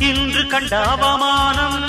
இன்று கண்ட அவமானம்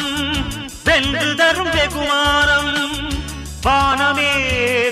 வென்று தரும் வெகுமானம். வானமே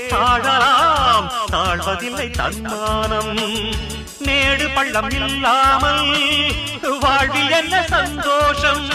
தாழலாம் தாழ்வதில்லை தன்மானம். மேடு பள்ளம் இல்லாமல் வாழ்வில் என்ன சந்தோஷம்?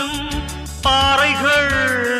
பாறைகள்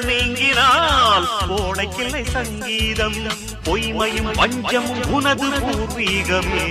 நீங்கினால் கோடைக்கில்லை சங்கீதம். பொய்மையும் வஞ்சமும் உனது பூர்வீகமே.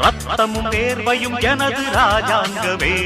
ரத்தமும் வேர்வையும் எனது ராஜாங்கமே.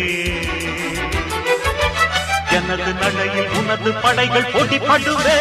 எனது நடையில் உனது படைகள் போட்டிப்படுவே.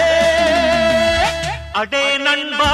அடே நண்பா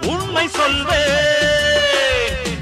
உண்மை சொல்வே.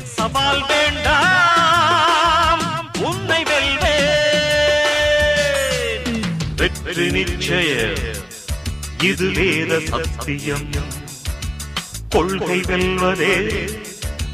சவால் வேண்டாம் உன்னை வெல்வே. வெற்றி நிச்சய இது வேத சத்தியம். கொள்கை வெல்வதே.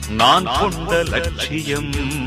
நான் கொண்ட லட்சியம்.